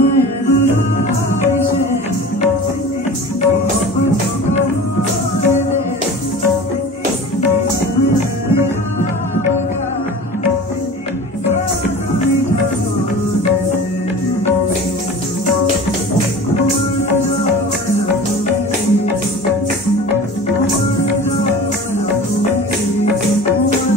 爱。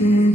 Mm-hmm.